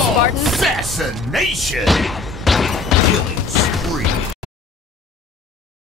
Spartan. Assassination!